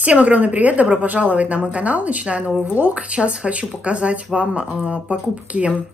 Всем огромный привет, добро пожаловать на мой канал, начинаю новый влог. Сейчас хочу показать вам э, покупки.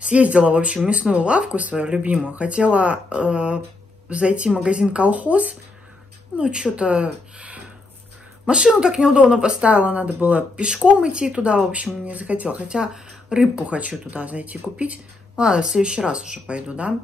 Съездила, в общем, в мясную лавку свою любимую. Хотела э, зайти в магазин «Колхоз». Ну, что-то... Машину так неудобно поставила, надо было пешком идти туда, в общем, не захотела. Хотя рыбку хочу туда зайти купить. Ладно, в следующий раз уже пойду, да.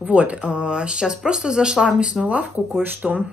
Вот, э, сейчас просто зашла в мясную лавку, кое-что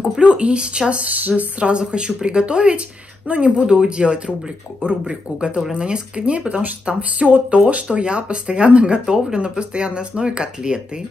куплю. И сейчас же сразу хочу приготовить. Но не буду делать рубрику, рубрику «Готовлю на несколько дней», потому что там все то, что я постоянно готовлю на постоянной основе. Котлеты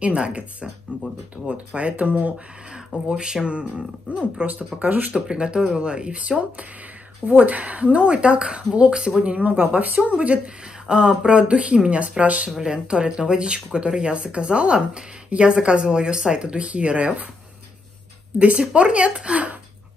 и наггетсы будут. Вот, поэтому, в общем, ну, просто покажу, что приготовила и все. Вот, ну и так, влог сегодня немного обо всем будет. А, про духи меня спрашивали, туалетную водичку, которую я заказала. Я заказывала ее с сайта Духи РФ. До сих пор нет.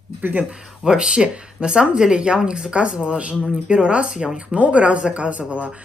Блин, вообще, на самом деле я у них заказывала жену не первый раз, я у них много раз заказывала.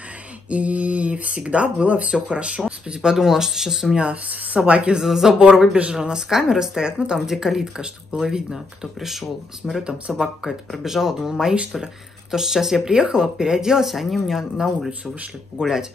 И всегда было все хорошо. Господи, подумала, что сейчас у меня собаки за забор выбежали, у нас камеры стоят, ну там, где калитка, чтобы было видно, кто пришел. Смотрю, там собака какая-то пробежала, думала, мои что ли? Потому что сейчас я приехала, переоделась, они у меня на улицу вышли погулять.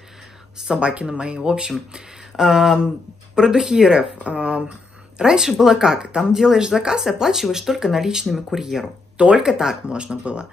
Собаки на мои. В общем, э, про духи РФ. Э, Раньше было как? Там делаешь заказ и оплачиваешь только наличными курьеру. Только так можно было.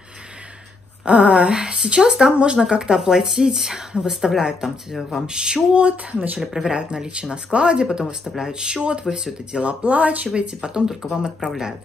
А, сейчас там можно как-то оплатить, выставляют там вам счет, вначале проверяют наличие на складе, потом выставляют счет, вы все это дело оплачиваете, потом только вам отправляют.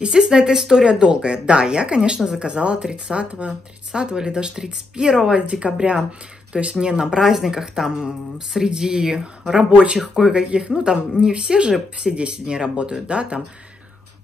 Естественно, эта история долгая. Да, я, конечно, заказала 30, 30 или даже 31 декабря то есть мне на праздниках там среди рабочих кое-каких, ну там не все же все 10 дней работают, да, там.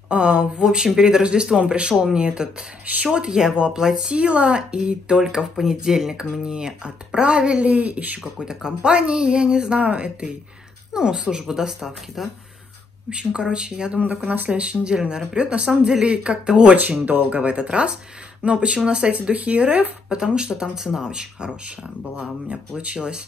А, в общем, перед Рождеством пришел мне этот счет, я его оплатила, и только в понедельник мне отправили еще какой-то компании, я не знаю, этой, ну, службу доставки, да. В общем, короче, я думаю, только на следующей неделе, наверное, придет. На самом деле, как-то очень долго в этот раз. Но почему на сайте Духи РФ? Потому что там цена очень хорошая была. У меня получилось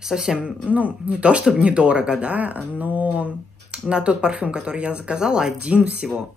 совсем, ну, не то чтобы недорого, да, но на тот парфюм, который я заказала, один всего,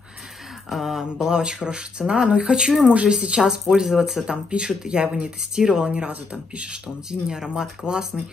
а, была очень хорошая цена. Ну и хочу им уже сейчас пользоваться. Там пишут, я его не тестировала ни разу, там пишут, что он зимний аромат классный.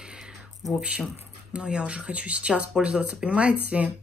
В общем, ну я уже хочу сейчас пользоваться, понимаете?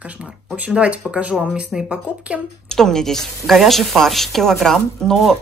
Кошмар. В общем, давайте покажу вам мясные покупки. Что у меня здесь? Говяжий фарш, килограмм, но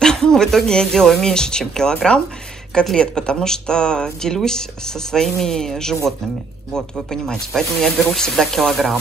в итоге я делаю меньше, чем килограмм котлет, потому что делюсь со своими животными. Вот, вы понимаете. Поэтому я беру всегда килограмм.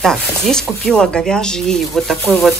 Так, здесь купила говяжий вот такой вот,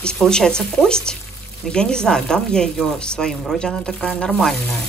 здесь получается кость. Я не знаю, дам я ее своим. Вроде она такая нормальная.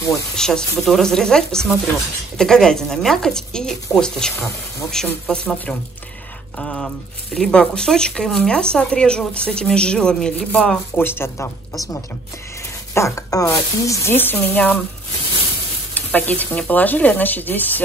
Вот, сейчас буду разрезать, посмотрю. Это говядина, мякоть и косточка. В общем, посмотрю. Либо кусочком мяса отрежу вот с этими жилами, либо кость отдам. Посмотрим. Так, а, и здесь у меня пакетик мне положили. Значит, здесь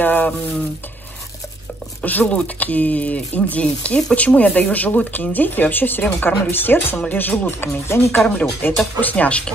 желудки индейки. Почему я даю желудки индейки? Вообще все время кормлю сердцем или желудками. Я не кормлю. Это вкусняшки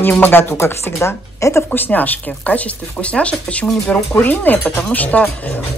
не в моготу, как всегда. Это вкусняшки. В качестве вкусняшек почему не беру куриные? Потому что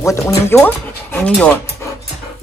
вот у нее, у нее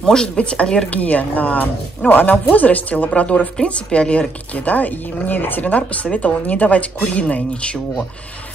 может быть аллергия на... Ну, она в возрасте, лабрадоры в принципе аллергики, да, и мне ветеринар посоветовал не давать куриное ничего.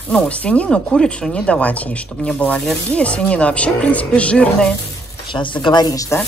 Ну, свинину, курицу не давать ей, чтобы не было аллергии. Свинина вообще, в принципе, жирная. Сейчас заговоришь, да?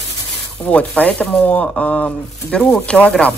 Вот, поэтому э, беру килограмм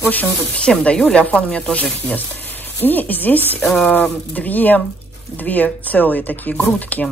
в общем, всем даю, Леофан у меня тоже их ест. И здесь э, две, две целые такие грудки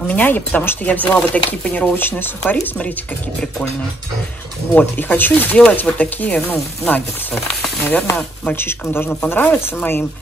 у меня, я, потому что я взяла вот такие панировочные сухари, смотрите, какие прикольные. Вот, и хочу сделать вот такие, ну, наггетсы. Наверное, мальчишкам должно понравиться моим.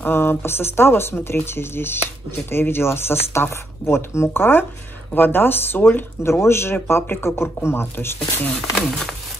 Э, по составу, смотрите, здесь где-то я видела состав. Вот, мука, вода, соль, дрожжи, паприка, куркума. То есть такие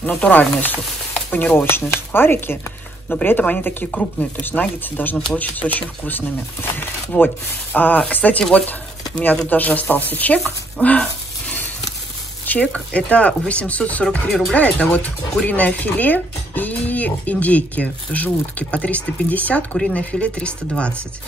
ну, натуральные панировочные сухарики, но при этом они такие крупные, то есть наггетсы должны получиться очень вкусными. Вот. А, кстати, вот у меня тут даже остался чек. Чек это 843 рубля. Это вот куриное филе и индейки, желудки по 350, куриное филе 320.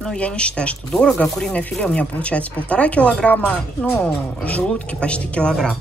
Ну, я не считаю, что дорого. Куриное филе у меня получается полтора килограмма. Ну, желудки почти килограмм.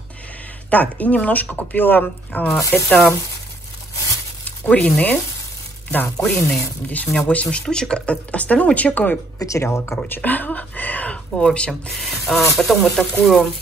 Так, и немножко купила, а, это куриные. Да, куриные. Здесь у меня 8 штучек. Э, остального чека потеряла, короче. В общем. А, потом вот такую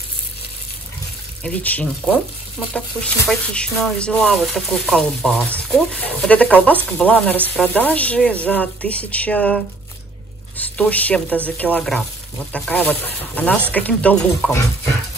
ветчинку. Вот такую симпатичную взяла. Вот такую колбаску. Вот эта колбаска была на распродаже за 1100 с чем-то за килограмм. Вот такая вот. Она с каким-то луком.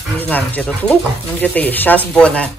Не знаю, где тут лук, но где-то есть. Сейчас Бона.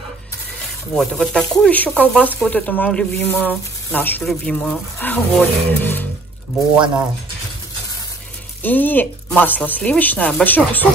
Вот, вот такую еще колбаску, вот эту мою любимую, нашу любимую. Вот. Бона. И масло сливочное. Большой кусок.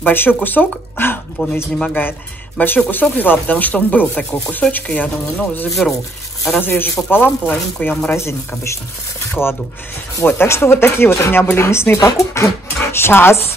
Большой кусок. Бона изнемогает. Большой кусок взяла, потому что он был такой кусочек. И я думаю, ну, заберу. Разрежу пополам, половинку я в морозильник обычно кладу. Вот, так что вот такие вот у меня были мясные покупки. Сейчас.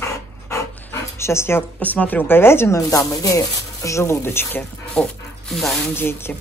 Сейчас я посмотрю, говядину им дам или желудочки. О, да, индейки.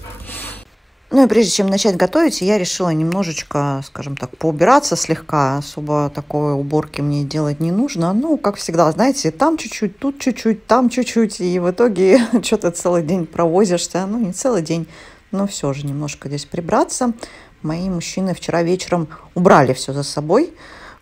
Ну и прежде чем начать готовить, я решила немножечко, скажем так, поубираться слегка. Особо такой уборки мне делать не нужно. Ну, как всегда, знаете, там чуть-чуть, тут чуть-чуть, там чуть-чуть. И в итоге что-то целый день провозишься. Ну, не целый день, но все же немножко здесь прибраться. Мои мужчины вчера вечером убрали все за собой.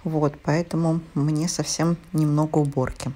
Вот, поэтому мне совсем немного уборки.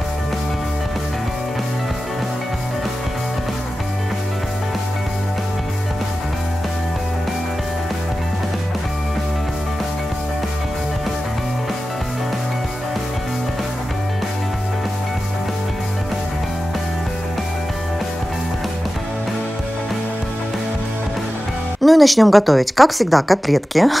Ну и начнем готовить. Как всегда, котлетки.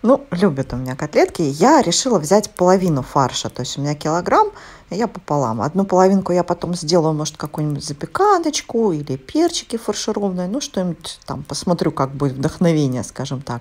Ну, любят у меня котлетки. Я решила взять половину фарша. То есть у меня килограмм, я пополам. Одну половинку я потом сделаю, может, какую-нибудь запеканочку или перчики фаршированные. Ну, что-нибудь там посмотрю, как будет вдохновение, скажем так.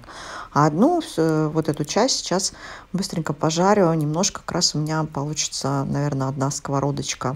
А одну, вот эту часть сейчас быстренько пожарю. Немножко как раз у меня получится, наверное, одна сковородочка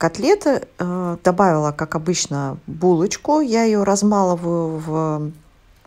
котлеты. Э, добавила, как обычно, булочку. Я ее размалываю в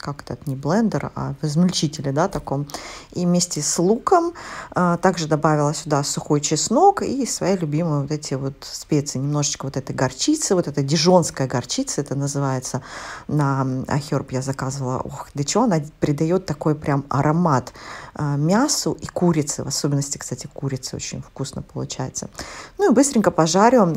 как это, не блендер, а в измельчителе, да, таком, и вместе с луком а, также добавила сюда сухой чеснок и свои любимые вот эти вот специи, немножечко вот этой горчицы, вот эта дижонская горчица, это называется, на Ахерб я заказывала, ох, для чего она придает такой прям аромат а, мясу и курице, в особенности, кстати, курицы очень вкусно получается. Ну и быстренько пожарю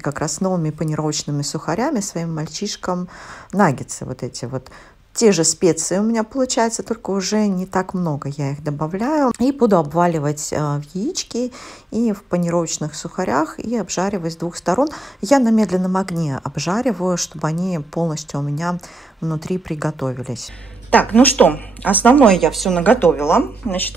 как раз новыми панировочными сухарями своим мальчишкам наггетсы, вот эти вот те же специи у меня получается, только уже не так много я их добавляю. И буду обваливать э, в яички и в панировочных сухарях и обжаривать с двух сторон. Я на медленном огне обжариваю, чтобы они полностью у меня внутри приготовились. Так, ну что, основное я все наготовила. Значит,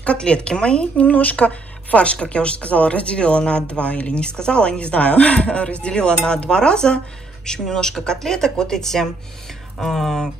котлетки мои немножко. Фарш, как я уже сказала, разделила на два или не сказала, не знаю. разделила на два раза. В общем, немножко котлеток. Вот эти э,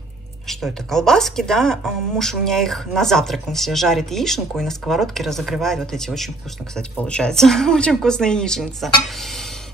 что это, колбаски, да. А, муж у меня их на завтрак, он себе жарит яишенку и на сковородке разогревает вот эти. Очень вкусно, кстати, получается. очень вкусная яичница.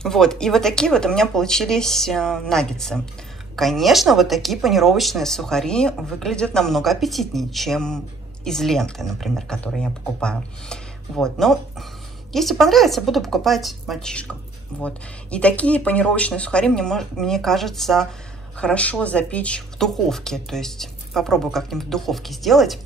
Вот, и вот такие вот у меня получились э, наггетсы. Конечно, вот такие панировочные сухари выглядят намного аппетитнее, чем из ленты, например, которые я покупаю. Вот, но если понравится, буду покупать мальчишкам. Вот. И такие панировочные сухари, мне, мне кажется, хорошо запечь в духовке. То есть попробую как-нибудь в духовке сделать.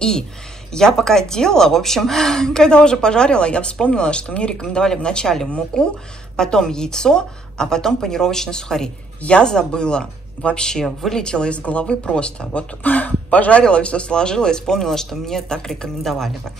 И я пока делала, в общем, когда уже пожарила, я вспомнила, что мне рекомендовали вначале муку, потом яйцо, а потом панировочные сухари. Я забыла вообще, вылетела из головы просто. Вот пожарила, все сложила и вспомнила, что мне так рекомендовали бы.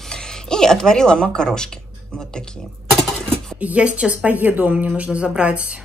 И отварила макарошки. Вот такие. Я сейчас поеду, мне нужно забрать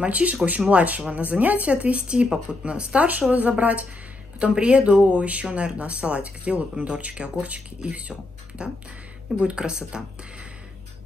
мальчишек, в общем, младшего на занятия отвезти, попутно старшего забрать. Потом приеду, еще, наверное, салатик сделаю, помидорчики, огурчики и все, да, и будет красота.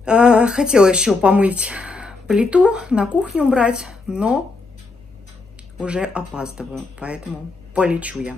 А, хотела еще помыть плиту, на кухню убрать, но уже опаздываю, поэтому полечу я.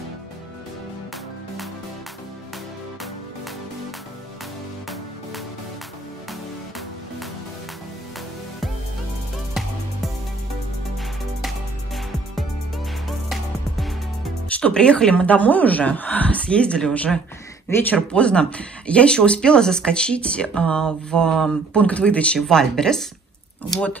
Что, приехали мы домой уже, съездили уже, вечер поздно. Я еще успела заскочить э, в пункт выдачи Wildberries. Вот,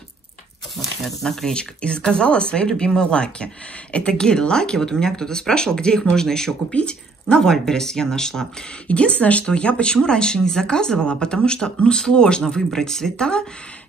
вот у меня тут наклеечка. И заказала свои любимые лаки. Это гель-лаки. Вот у меня кто-то спрашивал, где их можно еще купить. На Wildberries я нашла. Единственное, что я почему раньше не заказывала, потому что, ну, сложно выбрать цвета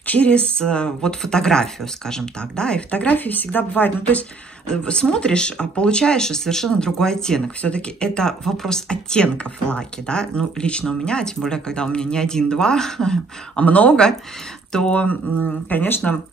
через э, вот фотографию, скажем так, да, и фотографии всегда бывают, ну, то есть смотришь, а получаешь совершенно другой оттенок. Все-таки это вопрос оттенков лаки, да, ну, лично у меня, тем более, когда у меня не один-два, а много, то, конечно,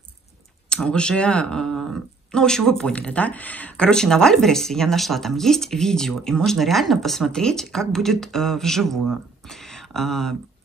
уже, э, ну, в общем, вы поняли, да. Короче, на Wildberries е я нашла, там есть видео, и можно реально посмотреть, как будет э, вживую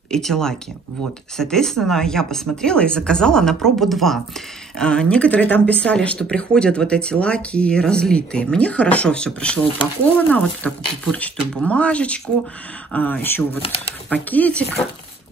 эти лаки. Вот, соответственно, я посмотрела и заказала на пробу 2. А, некоторые там писали, что приходят вот эти лаки разлитые. Мне хорошо все пришло упаковано, вот такую пупырчатую бумажечку, а, еще вот пакетик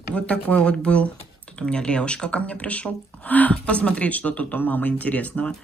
вот такой вот был. Тут у меня Левушка ко мне пришел посмотреть, что тут у мамы интересного.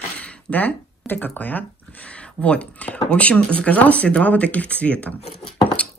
Да? Ты какой, а? Вот. В общем, заказала себе два вот таких цвета.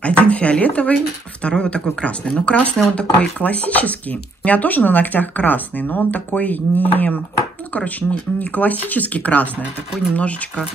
Один фиолетовый, второй вот такой красный. Но красный он такой классический. У меня тоже на ногтях красный, но он такой не, ну, короче, не, не классический красный, а такой немножечко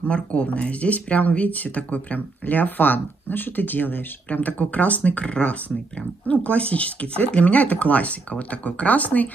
морковный. А здесь прям, видите, такой прям леофан. Ну, что ты делаешь? Прям такой красный-красный. Прям, ну, классический цвет. Для меня это классика. Вот такой красный.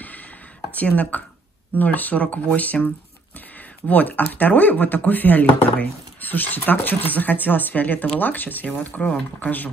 Оттенок 0,48. Вот, а второй вот такой фиолетовый. Слушайте, так что-то захотелось фиолетовый лак. Сейчас я его открою, вам покажу.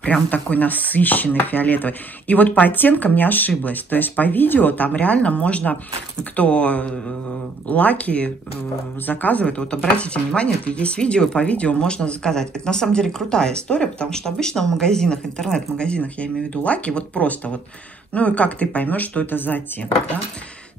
Прям такой насыщенный фиолетовый. И вот по оттенкам не ошиблась. То есть по видео там реально можно, кто э, лаки э, заказывает, вот обратите внимание, это есть видео, по видео можно заказать. Это на самом деле крутая история, потому что обычно в магазинах, интернет-магазинах, я имею в виду лаки, вот просто вот, ну и как ты поймешь, что это за оттенок, да?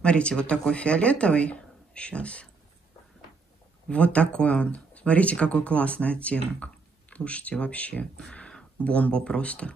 Смотрите, вот такой фиолетовый. Сейчас. Вот такой он. Смотрите, какой классный оттенок. Слушайте, вообще бомба просто.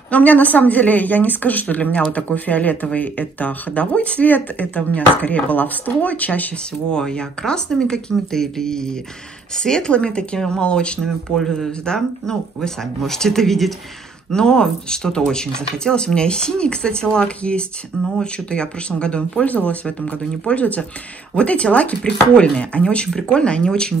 Но у меня на самом деле, я не скажу, что для меня вот такой фиолетовый это ходовой цвет. Это у меня скорее баловство. Чаще всего я красными какими-то или светлыми такими молочными пользуюсь, да. Ну, вы сами можете это видеть. Но что-то очень захотелось. У меня и синий, кстати, лак есть. Но что-то я в прошлом году им пользовалась, в этом году не пользуется. Вот эти лаки прикольные. Они очень прикольные, они очень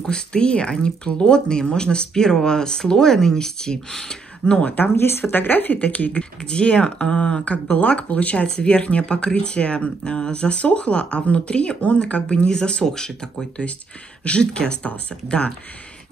густые, они плотные. Можно с первого слоя нанести. Но там есть фотографии такие, где э, как бы лак, получается, верхнее покрытие э, засохло, а внутри он как бы не засохший такой, то есть жидкий остался. Да,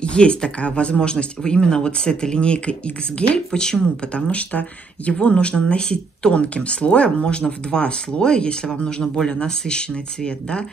есть такая возможность именно вот с этой линейкой X-гель. Почему? Потому что его нужно наносить тонким слоем, можно в два слоя, если вам нужно более насыщенный цвет, да.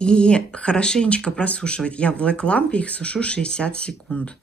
И хорошенечко просушивать. Я в Black лампе их сушу 60 секунд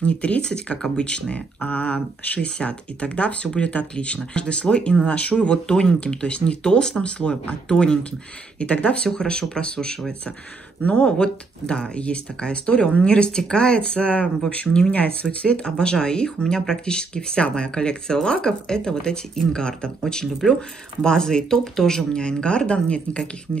не 30, как обычные, а 60. И тогда все будет отлично. Каждый слой и наношу его тоненьким, то есть не толстым слоем, а тоненьким. И тогда все хорошо просушивается. Но вот, да, есть такая история. Он не растекается, в общем, не меняет свой цвет. Обожаю их. У меня практически вся моя коллекция лаков это вот эти In'Garden. Очень люблю. База и топ тоже у меня In'Garden. Нет никаких ни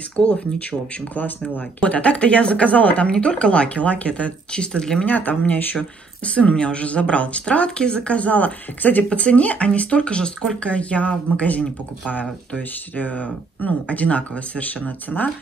сколов, ничего. В общем, классные лаки. Вот, а так-то я заказала там не только лаки. Лаки это чисто для меня. Там у меня еще Сын у меня уже забрал тетрадки, заказала. Кстати, по цене они столько же, сколько я в магазине покупаю. То есть, э, ну, одинаковая совершенно цена.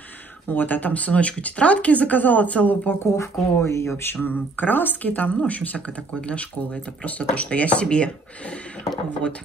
Вот, а там сыночку тетрадки заказала целую упаковку, и, в общем, краски там, ну, в общем, всякое такое для школы. Это просто то, что я себе. Вот.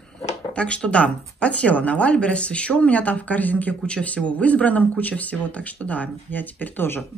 Так что, да, подсела на Вальберес. Еще у меня там в корзинке куча всего, в избранном куча всего. Так что, да, я теперь тоже.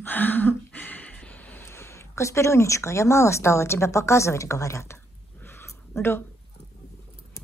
Касперюнечка, я мало стала тебя показывать, говорят. Да.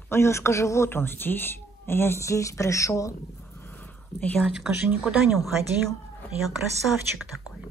А я скажу, вот он здесь. Я здесь пришел. Я, скажи, никуда не уходил. Я красавчик такой.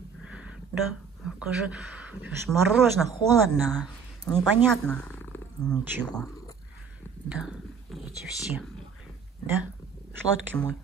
Да, скажи, сейчас морозно, холодно, непонятно. Ничего. Да, эти все. Да, сладкий мой.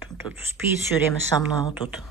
Тут, тут спит все время со мной, вот тут.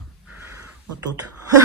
Вот тут.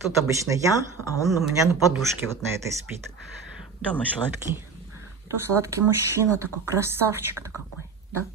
Тут обычно я, а он у меня на подушке вот на этой спит. Да, мой сладкий. Кто сладкий мужчина, такой красавчик-то какой, да?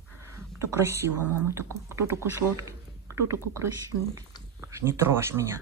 Кто красивый, мама, такой, кто такой сладкий, кто такой красивый? Не трожь меня,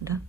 да?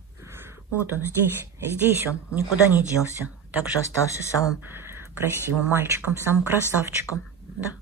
Вот он здесь, здесь он, никуда не делся. Также остался самым красивым мальчиком, самым красавчиком, да?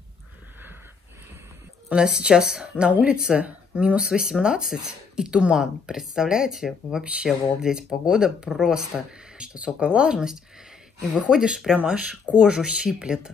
У нас сейчас на улице минус 18 и туман. Представляете? Вообще обалдеть. Погода просто, что высокая влажность. И выходишь, прям аж кожу щиплет.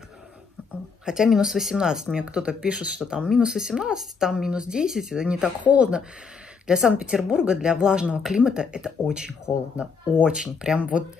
Хотя минус 18. Мне кто-то пишет, что там минус 18, там минус 10. Это не так холодно. Для Санкт-Петербурга, для влажного климата это очень холодно. Очень. Прям вот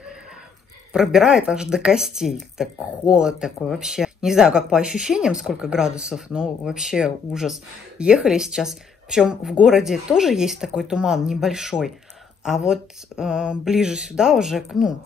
пробирает аж до костей. Так холод такой вообще. Не знаю, как по ощущениям, сколько градусов, но вообще ужас. Ехали сейчас причем в городе тоже есть такой туман небольшой, а вот э, ближе сюда уже, ну,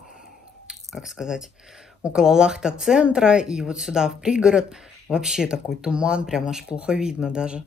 как сказать, около Лахта-центра и вот сюда в пригород вообще такой туман, прям аж плохо видно даже.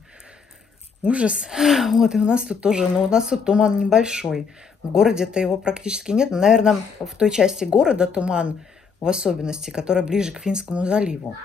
Ужас. Вот, и у нас тут тоже, но ну, у нас тут туман небольшой. В городе-то его практически нет. Наверное, в той части города туман в особенности, которая ближе к Финскому заливу.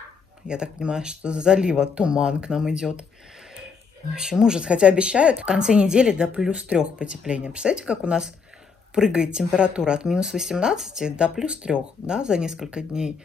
Я так понимаю, что с залива туман к нам идет. В общем, ужас. Хотя обещают в конце недели до плюс трех потепления. Представляете, как у нас прыгает температура от минус 18 до плюс трех, да, за несколько дней.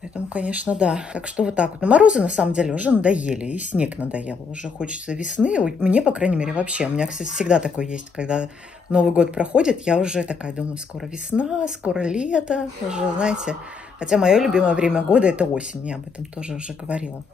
Поэтому, конечно, да. Так что вот так вот. Но морозы, на самом деле, уже надоели. И снег надоел. Уже хочется весны. Мне, по крайней мере, вообще. У меня, кстати, всегда такое есть. Когда Новый год проходит, я уже такая думаю, скоро весна, скоро лето. Уже, знаете. Хотя мое любимое время года – это осень. Я об этом тоже уже говорила.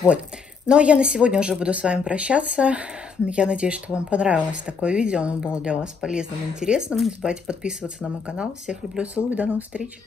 Вот. Ну, а я на сегодня уже буду с вами прощаться. Я надеюсь, что вам понравилось такое видео. Оно было для вас полезным и интересным. Не забывайте подписываться на мой канал. Всех люблю, целую. До новых встреч.